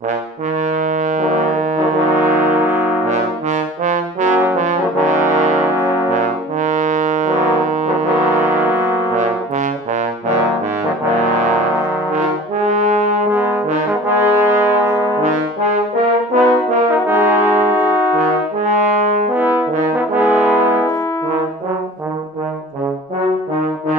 Bye.